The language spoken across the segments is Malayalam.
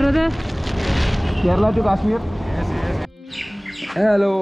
Brother Kerala to Kashmir. Hello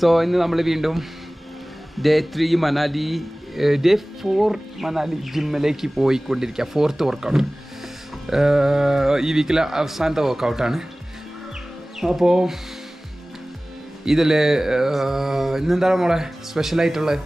so ഇന്ന് നമ്മൾ വീണ്ടും day three Manali day four Manali ജിമ്മിലേക്ക് പോയിക്കൊണ്ടിരിക്കുക ഫോർത്ത് വർക്കൗട്ട് ഈ വീക്കിലെ അവസാനത്തെ വർക്കൗട്ടാണ് അപ്പോൾ ഇതിൽ ഇന്നെന്താണ് മോളെ സ്പെഷ്യലായിട്ടുള്ളത്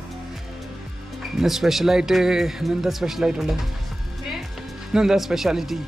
ഇന്ന് സ്പെഷ്യലായിട്ട് ഇന്നെന്താ സ്പെഷ്യലായിട്ടുള്ളത് ഇന്നെന്താ സ്പെഷ്യാലിറ്റി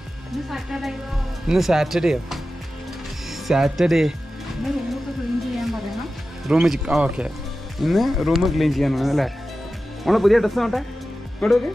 ഇന്ന് സാറ്റർഡേയോ സാറ്റർഡേ റൂം ഓക്കെ ഇന്ന് റൂം ക്ലീൻ ചെയ്യാനാണ് അല്ലേ? നമ്മളെ പുതിയ ഡ്രസ്സ് നോട്ടെ? ഇങ്ങോട്ട്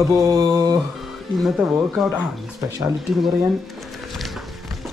അപ്പോൾ ഇന്നത്തെ വർക്കൗട്ട് ആ സ്പെഷ്യാലിറ്റി എന്ന് പറയാൻ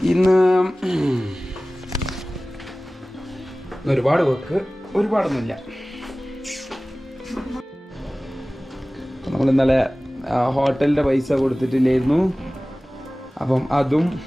ഇന്ന് ഒരുപാട് വർക്ക് ഒരുപാടൊന്നുമില്ല. നമ്മൾ ഇന്നലെ ഹോട്ടലിന്റെ പൈസ കൊടുത്തിട്ടില്ലായിരുന്നു. അപ്പം അതും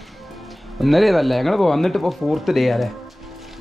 ഒന്നര ഇതല്ല ഞങ്ങൾ വന്നിട്ട് ഇപ്പോൾ ഫോർത്ത് ഡേ അല്ലേ?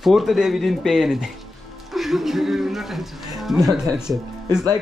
ഫോർത്ത് ഡേ വിൻ പേ it's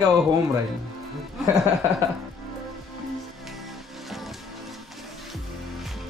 our home right? Now.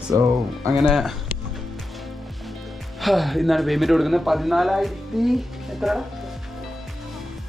so അങ്ങനെ ഇന്നാണ് പേയ്മെന്റ് കൊടുക്കുന്നത്. പതിനാലായിരത്തി എത്ര?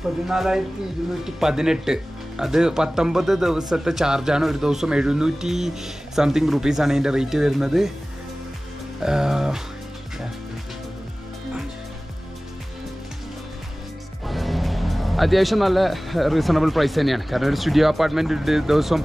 പതിനാലായിരത്തി ഇരുന്നൂറ്റി പതിനെട്ട്. അത് പത്തൊമ്പത് ദിവസത്തെ ചാർജാണ്. ഒരു ദിവസം എഴുന്നൂറ്റി സംതിങ് റുപ്പീസാണ് അതിന്റെ റേറ്റ് വരുന്നത്. അത്യാവശ്യം നല്ല റീസണബിൾ പ്രൈസ് തന്നെയാണ്. കാരണം ഒരു സ്റ്റുഡിയോ അപ്പാർട്ട്മെന്റ് ദിവസം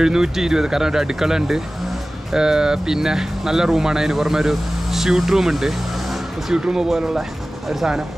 എഴുന്നൂറ്റി ഇരുപത് കാരണം ഒരു അടുക്കള ഉണ്ട് പിന്നെ നല്ല റൂമാണ് അതിന് പുറമെ ഒരു സ്യൂട്ട് റൂമുണ്ട് സ്യൂട്ട് റൂം പോലുള്ള ഒരു സാധനം.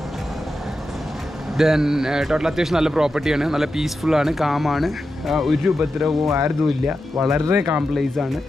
ദെൻ ടോട്ടൽ അത്യാവശ്യം നല്ല പ്രോപ്പർട്ടിയാണ് നല്ല പീസ്ഫുള്ളാണ് കാമാണ് ഒരു ഉപദ്രവവും ആരതും ഇല്ല. വളരെ കാം ആണ്.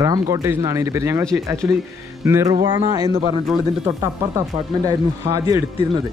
റാം കോട്ടേജ് എന്നാണ് ഇതിന്റെ പേര്. ഞങ്ങൾ ആക്ച്വലി നിർവാണ എന്ന് പറഞ്ഞിട്ടുള്ള ഇതിന്റെ തൊട്ടപ്പുറത്തെ അപ്പാർട്ട്മെന്റ് ആയിരുന്നു ആദ്യം എടുത്തിരുന്നത്.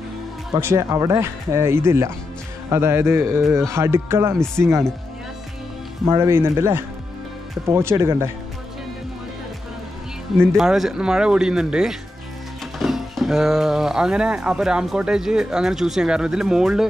പക്ഷേ അവിടെ ഇതില്ല. അതായത് ഹടുക്കള അടുക്കള മിസ്സിങ് ആണ്. മഴ പെയ്യുന്നുണ്ട് അല്ലേ? പോച്ച എടുക്കണ്ടേ? നിന്റെ മഴ മഴ പൊടിയുന്നുണ്ട്. ഏഹ് അങ്ങനെ അപ്പോൾ രാം കോട്ടേജ് അങ്ങനെ ചൂസ് ചെയ്യാൻ കാരണം ഇതിൽ മുകളിൽ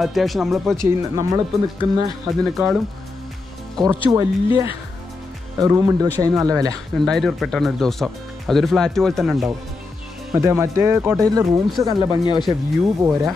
അത്യാവശ്യം നമ്മളിപ്പോൾ ചെയ്യുന്ന നമ്മളിപ്പോൾ നിൽക്കുന്ന അതിനേക്കാളും കുറച്ച് വലിയ റൂമുണ്ട്. പക്ഷേ അതിന് നല്ല വില. രണ്ടായിരം ഉറുപ്പിട്ടാണ് ഒരു ദിവസം. അതൊരു ഫ്ലാറ്റ് പോലെ തന്നെ ഉണ്ടാവും. മറ്റേ മറ്റേ കോട്ടേജിലെ റൂംസ് നല്ല ഭംഗിയാണ് പക്ഷേ വ്യൂ പോരാ.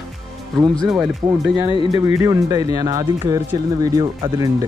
റൂംസിന് വലുപ്പമുണ്ട് ഞാൻ ഇതിന്റെ വീഡിയോ ഉണ്ട് ഉണ്ടായില്ല ഞാൻ ആദ്യം കയറി ചെല്ലുന്ന വീഡിയോ അതിലുണ്ട്.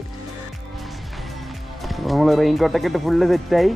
നമ്മൾ റെയിൻ കോട്ടൊക്കെ ഇട്ട് ഫുള്ള് സെറ്റായി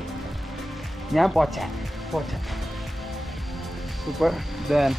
ഞാൻ പോച്ച. പോച്ച. സൂപ്പർ ദാൻ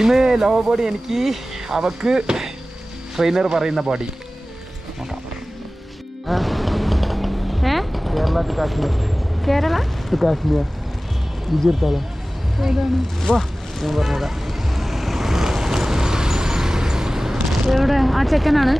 ഇന്ന് ലോവർ ബോഡി എനിക്ക് അവക്ക് ട്രെയിനർ പറയുന്ന ബോഡി നോക്കാം. കേരള ടു കാശ്മീർ. കേരള? ടു കാശ്മീർ. വിജയത്താലോ വാ ഞാൻ പറഞ്ഞതാ എവിടെ? ആ ചെക്കനാണ്?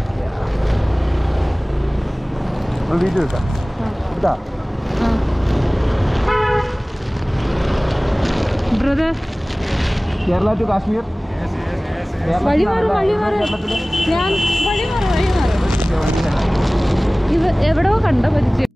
വീട്ടിൽ എടുക്കാം. എടുത്താ ബ്രദർ കേരള ടു കാശ്മീർ വഴി മാറും വഴി മാറും. ഞാൻ വഴി മാറും വഴി മാറും. ഇവ എവിടെയോ കണ്ട പരിചയം.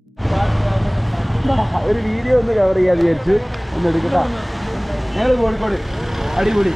ഒരു വീഡിയോ ഒന്ന് കവർ ചെയ്യാൻ വിചാരിച്ച് ഒന്ന് എടുക്കട്ടാ. ഞങ്ങൾ കോഴിക്കോട്. അടിപൊളി.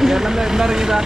കേരളം എന്താ ഇറങ്ങിയതാ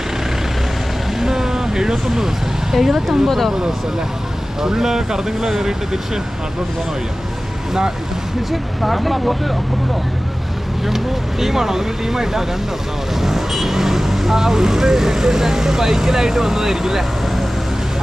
ഇന്ന് എഴുപത്തൊമ്പത് ദിവസം. എഴുപത്തൊമ്പതോ? ദിവസം അല്ലേ? ഫുള്ള് കറുതിങ്ങള കയറിയിട്ട് തിരിച്ച് നാട്ടിലോട്ട് പോകുന്ന വഴിയാണ് തിരിച്ച് നാട്ടിൽ പോ- ജമ്മു ടീമാണോ? നിങ്ങൾ ടീമായിട്ടാ? രണ്ടെണ്ണം. ആ രണ്ട് ബൈക്കിലായിട്ട് വന്നതായിരിക്കും അല്ലേ?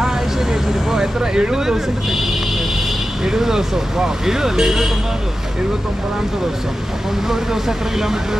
ആ ശരി ശരി. ഇപ്പോൾ എത്ര? എഴുപത് ദിവസം എഴുപത് ദിവസം. വാ. എഴുപതല്ല എഴുപത്തൊമ്പതാം ദിവസം. എഴുപത്തൊമ്പതാമത്തെ ദിവസം. അപ്പോൾ നിങ്ങൾ ഒരു ദിവസം എത്ര കിലോമീറ്റർ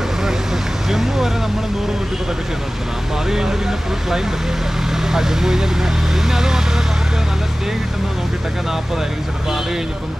ജമ്മു വരെ നമ്മൾ നൂറ് നൂറ്റിപ്പത്തൊക്കെ ചെയ്ത് നിർത്തണം അപ്പോൾ അത് കഴിഞ്ഞ് പിന്നെ ഫുൾ ക്ലൈം ആ ജമ്മു കഴിഞ്ഞാൽ പിന്നെ പിന്നെ അത് മാത്രമല്ല നമുക്ക് നല്ല സ്റ്റേ കിട്ടുന്നത് നോക്കിയിട്ടൊക്കെ നാൽപ്പതായിരിക്കും ചിലപ്പോൾ അത് കഴിഞ്ഞിപ്പം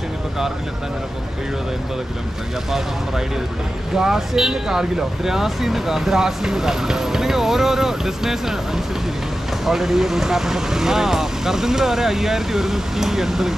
നിന്ന് ഇപ്പോൾ കാർഗിൽ എത്താൻ ചിലപ്പം എഴുപത് എൺപത് കിലോമീറ്റർ ആയിരിക്കും. അപ്പോൾ അത് നമ്മൾ റൈഡ് ചെയ്തിട്ടുണ്ട്. ഗാസേന്ന് കാർഗിലോ ദ്രാസിന്ന് കാർഗിൽ ദ്രാസിന്ന് കാർഗിലോ എനിക്ക് ഓരോരോ ഡെസ്റ്റിനേഷൻ അനുസരിച്ചിരിക്കും. ഓൾറെഡി റൂട്ട് മാപ്പ് ആ കർദുങ്കൽ വരെ അയ്യായിരത്തി ഒരുന്നൂറ്റി എൺപത്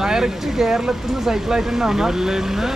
ഡയറക്റ്റ് കേരളത്തിൽ നിന്ന് സൈക്കിളായിട്ട് നിന്ന്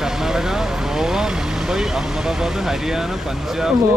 കർണാടക ഗോവ മുംബൈ അഹമ്മദാബാദ് ഹരിയാന പഞ്ചാബ്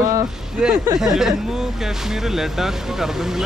ജമ്മു കാശ്മീർ ലഡാക്ക് കർദുങ്കല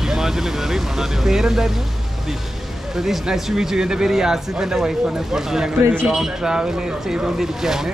ഹിമാചൽ കയറി മണാലി. പേരെന്തായിരുന്നു? Satish Pratheesh nice to meet you എന്റെ പേര് യാസിദ് എന്റെ വൈഫാണ് ഞങ്ങൾ ലോങ് ട്രാവൽ ചെയ്തുകൊണ്ടിരിക്കുകയാണ്.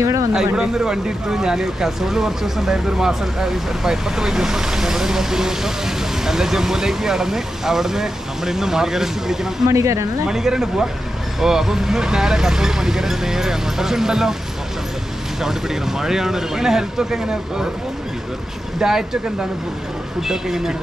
ഇവിടെ വന്നൊരു വണ്ടി എടുത്തു ഞാൻ കാസർഗോഡിൽ കുറച്ച് ദിവസം ഉണ്ടായിരുന്നു. ഒരു മാസം ഒരു പത്ത് പതിനഞ്ച് ദിവസം ഇവിടെ ഒരു പത്ത് ദിവസം നല്ല ജമ്മുവിലേക്ക് കടന്ന് അവിടുന്ന് നമ്മൾ ഇന്ന് മണികരൻ പിടിക്കണം മണിക്കാരാണല്ലേ മണിക്കരണ്ട് പോവാ. ഓ അപ്പം ഇന്ന് നേരെ കാസർഗോഡ് മണിക്കര നേരെ അങ്ങോട്ട്. പക്ഷെ ഉണ്ടല്ലോ. പിടിക്കണം. മഴയാണ് ഒരു എങ്ങനെ ഹെൽത്ത് ഒക്കെ എങ്ങനെ ഡയറ്റ് ഒക്കെ എന്താണ്? ഫുഡൊക്കെ എങ്ങനെയാണ്?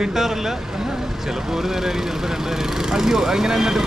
കിട്ടാറില്ല. ചിലപ്പോൾ ഒരു നേരമായിരിക്കും ചിലപ്പോൾ രണ്ടു നേരമായിരിക്കും അയ്യോ എങ്ങനെ എന്നിട്ട്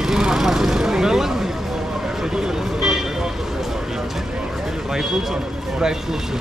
ഡ്രൈ ഫ്രൂട്ട്സ് ഉണ്ട്? ഡ്രൈ ഫ്രൂട്ട്സ്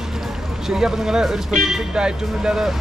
ശരി അപ്പോൾ നിങ്ങൾ ഒരു സ്പെസിഫിക് ഡയറ്റ് ഒന്നും ഇല്ലാതെ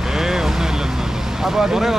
അപ്പോൾ അത് വേറെ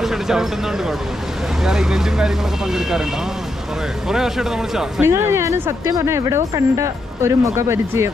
കാര്യങ്ങളൊക്കെ പങ്കെടുക്കാറുണ്ടോ? ആ കുറേ കുറേ വർഷമായിട്ട് നമ്മൾ ച- നിങ്ങൾ ഞാൻ സത്യം പറഞ്ഞ എവിടെയോ കണ്ട ഒരു മുഖപരിചയം.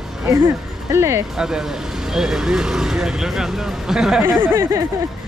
അല്ലേ? അതെ അതെ.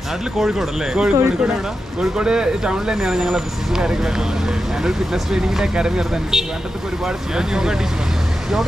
നാട്ടിൽ കോഴിക്കോട് അല്ലേ? കോഴിക്കോട്. കോഴിക്കോട് ടൗണിൽ തന്നെയാണ് ഞങ്ങളെ ബിസിനസ് കാര്യങ്ങളൊക്കെ ഞാനൊരു ഫിറ്റ്നസ് ട്രെയിനിങ്ങിന്റെ അക്കാദമി നടത്തുന്നുണ്ട് വേണ്ടതൊക്കെ ഒരുപാട് യോഗ ടീച്ചർ യോഗ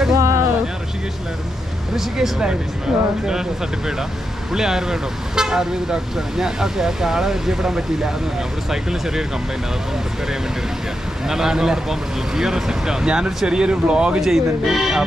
ഞാൻ ഋഷികേശിലായിരുന്നു. ഋഷികേശിലായിരുന്നു. സർട്ടിഫൈഡാ പുള്ളി ആയുർവേദ ഡോക്ടർ ആയുർവേദ ഡോക്ടറാണ് ഞാൻ ഓക്കെ ഓക്കെ ആളെ പരിചയപ്പെടാൻ പറ്റിയില്ല. അതൊന്നും അവിടെ സൈക്കിളിന് ചെറിയൊരു കംപ്ലൈന്റ് റിപ്പയർ ചെയ്യാൻ വേണ്ടി ഇരിക്കുക എന്നാലും പോകാൻ പറ്റില്ല ഞാനൊരു ചെറിയൊരു വ്ളോഗ് ചെയ്യുന്നുണ്ട്. ആ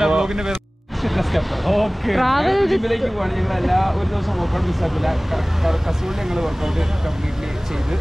ട്രാവൽ ജിമ്മിലേക്ക് പോവാണ്. ഞങ്ങൾ എല്ലാ ഒരു ദിവസം വർക്കൗട്ട് മിസ്സാക്കില്ല കസൂളിൽ ഞങ്ങൾ വർക്കൗട്ട് കംപ്ലീറ്റ്ലി ചെയ്ത്.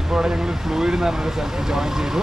ഇപ്പോൾ അവിടെ ഞങ്ങൾ ഫ്ലൂയിഡ് എന്ന് പറഞ്ഞൊരു സ്ഥലത്ത് ജോയിൻ ചെയ്തു.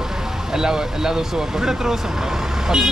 എല്ലാ എല്ലാ ദിവസവും വർക്കൗട്ട് എത്ര ദിവസം പത്ത്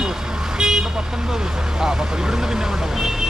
പത്തൊൻപത് ദിവസം. ആ പത്ത് ഇവിടുന്ന് പിന്നെ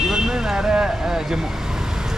ഇവിടുന്ന് നേരെ ജമ്മു.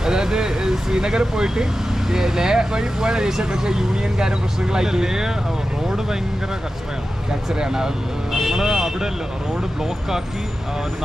അതായത് ശ്രീനഗർ പോയിട്ട് ലേ വഴി പോകാൻ രജിസ്റ്റർ പക്ഷേ യൂണിയൻകാരും പ്രശ്നങ്ങളായിട്ട് റോഡ് ഭയങ്കര കച്ചറയാണ്. കച്ചറയാണ്. നമ്മൾ അവിടെ റോഡ് ബ്ലോക്ക് ആക്കി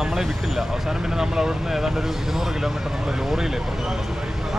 നമ്മളെ വിട്ടില്ല. അവസാനം പിന്നെ നമ്മൾ അവിടുന്ന് ഏതാണ്ട് ഒരു ഇരുന്നൂറ് കിലോമീറ്റർ നമ്മൾ ലോറിയിലേക്ക്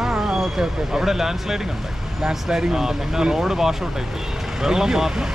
ആ ഓക്കെ ഓക്കെ അവിടെ ലാൻഡ് സ്ലൈഡിംഗ് ഉണ്ടായി ലാൻഡ് സ്ലൈഡിംഗ് പിന്നെ റോഡ് വാഷ് ഔട്ട് ആയി വെള്ളം മാത്രം.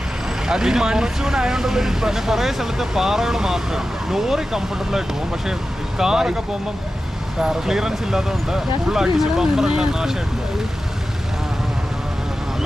അത് ഈ മൺസൂൺ ആയതുകൊണ്ടുള്ള പിന്നെ കുറേ സ്ഥലത്ത് പാറകൾ മാത്രം ലോറി കംഫർട്ടബിൾ ആയിട്ട് പോകും. പക്ഷേ കാറൊക്കെ പോകുമ്പം ക്ലിയറൻസ് ഇല്ലാത്തതുകൊണ്ട് ഫുൾ അടിച്ച് ബമ്പറെല്ലാം നാശമായിട്ട് പോകും.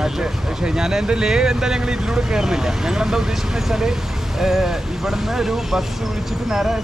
മറ്റേ പക്ഷേ ഞാൻ എന്റെ ലേ എന്താ ഞങ്ങൾ ഇതിലൂടെ കയറുന്നില്ല ഞങ്ങൾ എന്താ ഉദ്ദേശിക്കുന്നത് വെച്ചാൽ ഇവിടുന്ന് ഒരു ബസ് വിളിച്ചിട്ട് നേരെ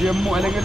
ജമ്മു അല്ലെങ്കിൽ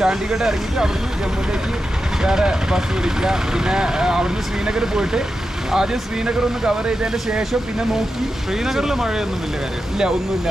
ചണ്ഡീഗഡ് ഇറങ്ങിയിട്ട് അവിടുന്ന് ജമ്മുവിലേക്ക് വേറെ ബസ് വിളിക്കുക. പിന്നെ അവിടുന്ന് ശ്രീനഗർ പോയിട്ട് ആദ്യം ശ്രീനഗർ ഒന്ന് കവർ ചെയ്തതിന്റെ ശേഷം പിന്നെ നോക്കി. ശ്രീനഗറിൽ മഴയൊന്നും വലിയ കാര്യം ഇല്ല ഒന്നുമില്ല.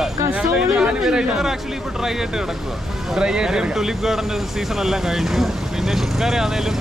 ആക്ച്വലി ഇപ്പൊ ഡ്രൈ ആയിട്ട് കിടക്കുക ഡ്രൈ ആയിട്ട് ടുലിപ്പ് ഗാർഡന്റെ സീസൺ എല്ലാം കഴിഞ്ഞു. പിന്നെ ഷിക്കാരെ ആണെങ്കിലും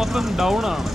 മൊത്തം ഡൗൺ ആണ്.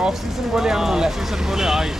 ഓഫ് സീസൺ പോലെയാണെന്നല്ലേ സീസൺ പോലെ ആയി.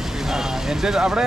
എന്റെ അവിടെ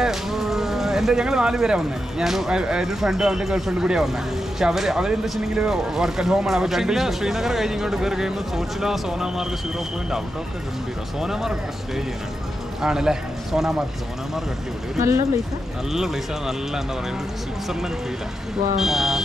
എന്റെ ഞങ്ങൾ നാല് പേരാണ് വന്നത് ഞാനും ഒരു ഫ്രണ്ടും അവന്റെ ഗേൾ ഫ്രണ്ടും കൂടിയാണ് വന്നത് പക്ഷെ അവർ അവരെന്താ വെച്ചിട്ടുണ്ടെങ്കിൽ വർക്ക് അറ്റ് ഹോമാണ് അവർ ശ്രീനഗർ കഴിഞ്ഞ് ഇങ്ങോട്ട് കയറി കഴിയുമ്പോൾ സോച്ചില സോനാമാർഗ് സീറോ പോയിന്റ് അവിടെ ഒക്കെ ഗംഭീരം സോനാമാർഗ് സ്റ്റേ ചെയ്യാനാണ് ആണല്ലേ? സോനാമാർക്ക് സോനാമാർഗ് അടിപൊളി ഒരു നല്ല പ്ലേസാ നല്ല പ്ലേസാണ് നല്ല എന്താ പറയുക ഒരു സ്വിറ്റ്സർലൻഡ് ഫീലാണ്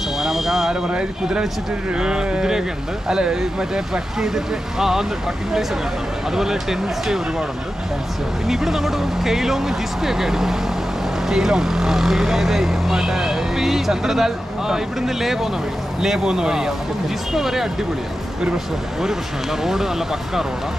സോനാമാർഗ് ആരും പറയാ കുതിര വെച്ചിട്ട് കുതിരയൊക്കെ ഉണ്ട്. അല്ല മറ്റേ ട്രക്ക് ചെയ്തിട്ട് ആ ട്രക്കിംഗ് പ്ലേസ് ഒക്കെ ഉണ്ട് അതുപോലെ ടെൻ സ്റ്റേ ഒരുപാടുണ്ട്. പിന്നെ ഇവിടെ അങ്ങോട്ട് കെയിലോങ്ങും ഒക്കെ അടിക്കും ഈ ചന്ദ്രദാൽ ഇവിടുന്ന് ലേ പോകുന്ന വഴി. ലേ പോകുന്ന വഴിയാണ് ജിസ്പ വരെ അടിപൊളിയാണ് ഒരു പ്രശ്നമില്ല. ഒരു പ്രശ്നമില്ല. റോഡ് നല്ല പക്ക റോഡാണ്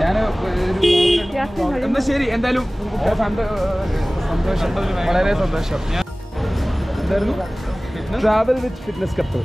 ഞാൻ എന്നാ ശരി എന്തായാലും സന്തോ- സന്തോഷം. വളരെ സന്തോഷം. എന്തായിരുന്നു? ട്രാവൽ വിത്ത് ഫിറ്റ്നസ് കപ്പ്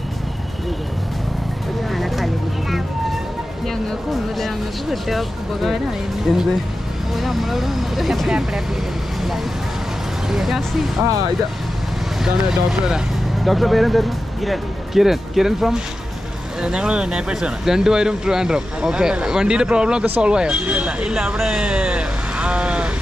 ഞങ്ങൾക്കൊന്നുമില്ല. ഞങ്ങൾക്ക് കിട്ടിയ ഉപകാരമായിരുന്നു. എന്ത്? ഓര് നമ്മളോട് വന്നത് യാസി ആ ഇതാ. ഇതാണ് ഡോക്ടർ ഡോക്ടർ പേരെന്തായിരുന്നു? കിരൺ. കിരൺ. ഫ്രം ഞങ്ങൾ നേപ്പേഴ്സാണ് രണ്ടുപേരും ട്രിവാൻഡ്രം. ഓക്കെ വണ്ടിയുടെ പ്രോബ്ലം ഒക്കെ സോൾവ് ആയോ? ഇല്ല ഇല്ല. അവിടെ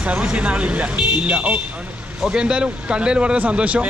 സർവീസ് ചെയ്യുന്ന ആളില്ല. ഇല്ല. ഓക്കെ എന്തായാലും കണ്ടതിൽ വളരെ സന്തോഷം.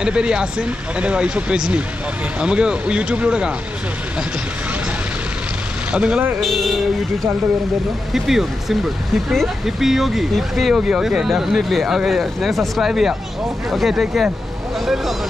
എന്റെ പേര് യാസിൻ. എന്റെ വൈഫ് പ്രജിനി. നമുക്ക് യൂട്യൂബിലൂടെ കാണാം. അത് നിങ്ങളെ യൂട്യൂബ് ചാനലിന്റെ പേരെന്തായിരുന്നു? Hippie Yogi. Simple hippie? Hippie Yogi. Hippie Yogi. Okay definitely okay ഞാൻ സബ്സ്ക്രൈബ് ചെയ്യാം. Okay take care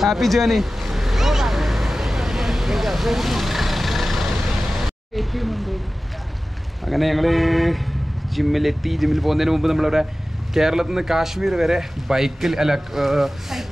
happy journey അങ്ങനെ ഞങ്ങൾ ജിമ്മിലെത്തി ജിമ്മിൽ പോകുന്നതിന് മുമ്പ് നമ്മളിവിടെ കേരളത്തിൽ നിന്ന് കാശ്മീർ വരെ ബൈക്കിൽ അല്ല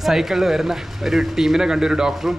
സൈക്കിളിൽ വരുന്ന ഒരു ടീമിനെ കണ്ടു. ഒരു ഡോക്ടറും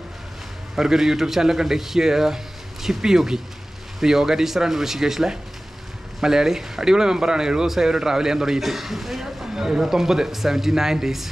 അവർക്കൊരു യൂട്യൂബ് ചാനലൊക്കെ ഉണ്ട്. ഹിപ്പി യോഗി. ഇത് യോഗ ടീച്ചറാണ് ഋഷികേഷിലെ മലയാളി. അടിപൊളി മെമ്പറാണ്. എഴുപത് ദിവസമായി അവർ ട്രാവൽ ചെയ്യാൻ തുടങ്ങിയിട്ട്. എഴുപത്തൊമ്പത്. സെവന്റി നയൻ ഡേയ്സ്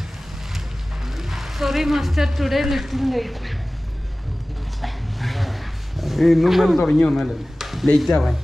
ഇന്നും തുടങ്ങി വന്നല്ലേ ലേറ്റ് ആവാൻ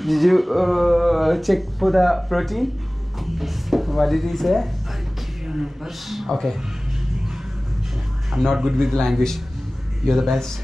Did you uh, check for the protein? what did he say? Okay. I'm not good with language. You're the best.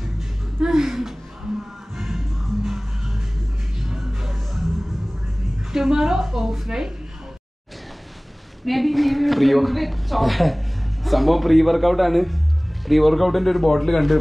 Tomorrow off, right? Maybe we will Pre- drink with chocolate. സംഭവം പ്രീ വർക്കൗട്ട് ആണ് പ്രീ വർക്കൗട്ടിന്റെ ഒരു ബോട്ടിൽ കണ്ടു.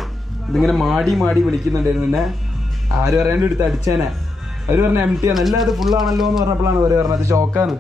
ഇതിങ്ങനെ മാടി മാടി വിളിക്കുന്നുണ്ടായിരുന്നു. എന്നെ ആരും അറിയാണ്ട് എടുത്ത് അടിച്ചേനെ. അവർ പറഞ്ഞ എം ടി ആണ്. എല്ലാം ഇത് ഫുള്ളാണല്ലോ എന്ന് പറഞ്ഞപ്പോഴാണ് അവർ പറഞ്ഞത്. ഷോക്കാണ്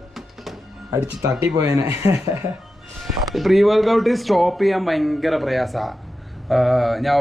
അടിച്ച് തട്ടിപ്പോയേനെ. പ്രീ വർക്കൗട്ട് സ്റ്റോപ്പ് ചെയ്യാൻ ഭയങ്കര പ്രയാസമാണ് ഞാൻ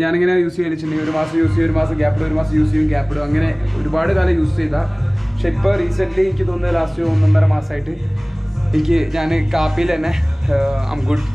ഞാനിങ്ങനെ യൂസ് ചെയ്തിട്ടുണ്ടെങ്കിൽ ഒരു മാസം യൂസ് ചെയ്യും ഒരു മാസം ഗ്യാപ്പിടും ഒരു മാസം യൂസ് ചെയ്യും ഗ്യാപ്പിടും അങ്ങനെ ഒരുപാട് കാലം യൂസ് ചെയ്താൽ പക്ഷെ ഇപ്പോൾ റീസെന്റ്ലി എനിക്ക് തോന്നുന്നത് ലാസ്റ്റ് ഒന്നൊന്നര മാസമായിട്ട് എനിക്ക് ഞാൻ കാപ്പിയിൽ തന്നെ I'm good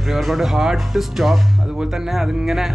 pre workout hard to stop അതുപോലെ തന്നെ അതിങ്ങനെ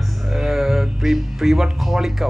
പ്രീ പ്രീ വർക്കോളിക്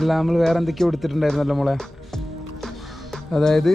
എല്ലാം നമ്മൾ വേറെ എന്തൊക്കെയോ എടുത്തിട്ടുണ്ടായിരുന്നല്ലോ മോളെ. അതായത്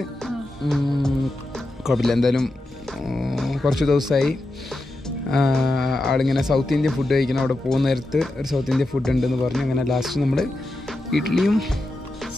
കുഴപ്പമില്ല. എന്തായാലും കുറച്ച് ദിവസമായി ആളിങ്ങനെ സൗത്ത് ഇന്ത്യൻ ഫുഡ് കഴിക്കണം. അവിടെ പോകുന്ന നേരത്ത് ഒരു സൗത്ത് ഇന്ത്യൻ ഫുഡ് ഉണ്ടെന്ന് പറഞ്ഞു. അങ്ങനെ ലാസ്റ്റ് നമ്മൾ ഇഡ്ഡലിയും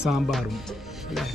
സാമ്പാറും.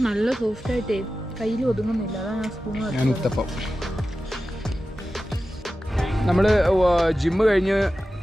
നല്ല സോഫ്റ്റായിട്ടേ കയ്യിൽ ഒതുങ്ങുന്നില്ല. അതാണ് ഞാൻ ഉത്തപ്പം. നമ്മൾ ജിമ്മ് കഴിഞ്ഞ്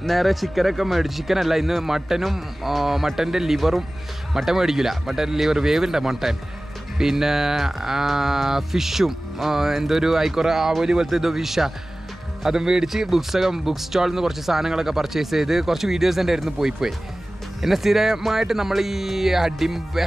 നേരെ ചിക്കനൊക്കെ മേടിച്ചു. ചിക്കനല്ല ഇന്ന് മട്ടനും മട്ടന്റെ ലിവറും മട്ടൻ മേടിക്കില്ല മട്ടൻ ലിവർ വേവിന്റെ മട്ടൻ. പിന്നെ ഫിഷും എന്തൊരു ആയിക്കോറ ആവോലി പോലത്തെ എന്തോ ഫിഷാ അതും മേടിച്ച് ബുക്സകം ബുക്ക് സ്റ്റാളിൽ നിന്ന് കുറച്ച് സാധനങ്ങളൊക്കെ പർച്ചേസ് ചെയ്ത് കുറച്ച് വീഡിയോസ് എന്റെ ആയിരുന്നു പോയി പോയി. പിന്നെ സ്ഥിരമായിട്ട് നമ്മൾ ഈ അടിമ്പ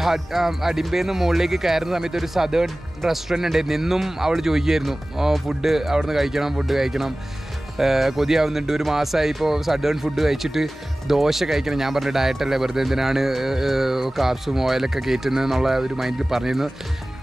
അടിമ്പേന്ന് മുകളിലേക്ക് കയറുന്ന സമയത്ത് ഒരു സദേൺ റെസ്റ്റോറന്റ് ഉണ്ടായിരുന്നു. എന്നും അവൾ ചോദിക്കുമായിരുന്നു ഫുഡ് അവിടെ നിന്ന് കഴിക്കണം ഫുഡ് കഴിക്കണം. കൊതിയാവുന്നുണ്ട്. ഒരു മാസമായി ഇപ്പോൾ സഡേൺ ഫുഡ് കഴിച്ചിട്ട് ദോശ കഴിക്കണം. ഞാൻ പറഞ്ഞ ഡയറ്റല്ലേ വെറുതെ എന്തിനാണ് കാപ്സും ഓയിലൊക്കെ കയറ്റുന്നത് എന്നുള്ള ഒരു മൈൻഡിൽ പറഞ്ഞിരുന്നു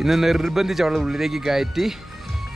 ഇന്ന് നിർബന്ധിച്ച് അവളെ ഉള്ളിലേക്ക് കയറ്റി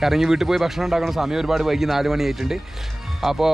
കറങ്ങി വീട്ടിൽ പോയി ഭക്ഷണം ഉണ്ടാക്കണം. സമയം ഒരുപാട് വൈകി നാല് മണിയായിട്ടുണ്ട് അപ്പോൾ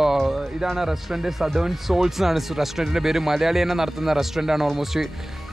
ഇതാണ് റെസ്റ്റോറന്റ് സദേൺ സോൾസ് എന്നാണ്. റെസ്റ്റോറന്റിന്റെ പേര് മലയാളി തന്നെ നടത്തുന്ന റെസ്റ്റോറന്റ് ആണ്. ഓൾമോസ്റ്റ്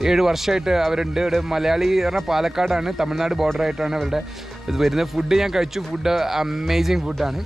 ഏഴ് വർഷമായിട്ട് അവരുണ്ട്. ഇവിടെ മലയാളി പറഞ്ഞാൽ പാലക്കാടാണ്. തമിഴ്നാട് ബോർഡറായിട്ടാണ് അവരുടെ ഇത് വരുന്നത്. ഫുഡ് ഞാൻ കഴിച്ചു. ഫുഡ് അമേസിങ് ഫുഡാണ്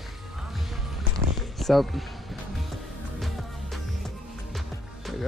സോ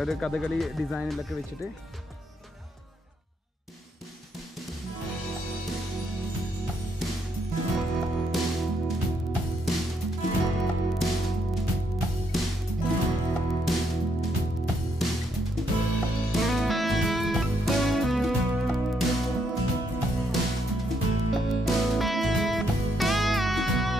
ഒരു കഥകളി ഡിസൈനിലൊക്കെ വെച്ചിട്ട്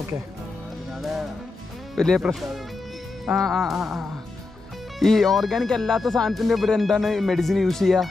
ഓക്കെ. വലിയ പ്രശ്നം. ആ ആ ആ ആ. ഈ ഓർഗാനിക് അല്ലാത്ത സാധനത്തിന്റെ ഇവർ എന്താണ് മെഡിസിൻ യൂസ് ചെയ്യുക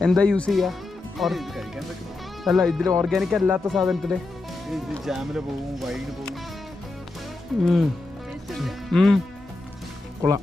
എന്താ യൂസ് ചെയ്യുക അല്ല ഇതിൽ ഓർഗാനിക് അല്ലാത്ത സാധനത്തിൽ കൊള്ളാം.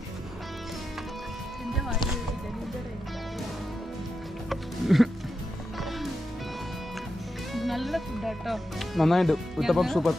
നല്ല ഫുഡാട്ടോ. നന്നായിട്ട് ഉത്തപ്പം സൂപ്പർ.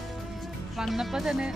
വന്നപ്പോ തന്നെ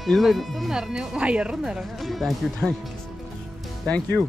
നിറഞ്ഞു വയറും നിറഞ്ഞു. Thank you thank you thank you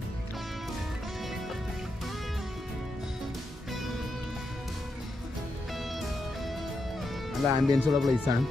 നല്ല ആംബിയൻസ് ഉള്ള പ്ലേസ് ആണ്.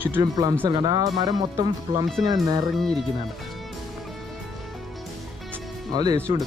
ചുറ്റിലും പ്ലംസ് കണ്ട ആ മരം മൊത്തം പ്ലംസ് ഇങ്ങനെ നിറഞ്ഞിരിക്കുന്നതാണ് അത് ടേസ്റ്റുണ്ട്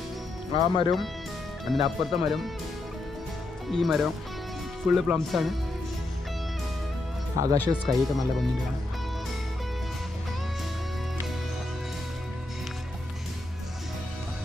ആ മരവും അതിന്റെ അപ്പുറത്തെ മരം ഈ മരം ഫുള്ള് പ്ലംസ് ആണ്. ആകാശ സ്കൈ ഒക്കെ നല്ല ഭംഗിയാണ്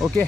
ഓക്കെ.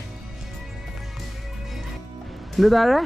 ഇത് താഴെ?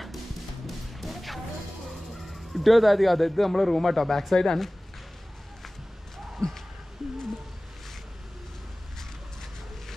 കുട്ടികൾ താഴ്ത്തി അതെ ഇത് നമ്മളെ റൂമാട്ടോ ബാക്ക് സൈഡാണ്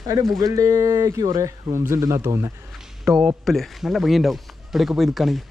അതിന്റെ മുകളിലേക്ക് കുറേ റൂംസ് ഉണ്ടെന്നാണ് തോന്നുന്നത് ടോപ്പിൽ നല്ല ഭംഗിയുണ്ടാവും. ഇവിടെയൊക്കെ പോയി നിൽക്കുകയാണെങ്കിൽ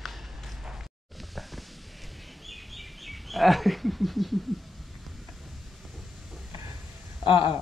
ആ ആ.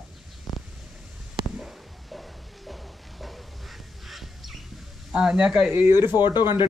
ആ ഞാൻ ഈ ഒരു ഫോട്ടോ കണ്ടിട്ട്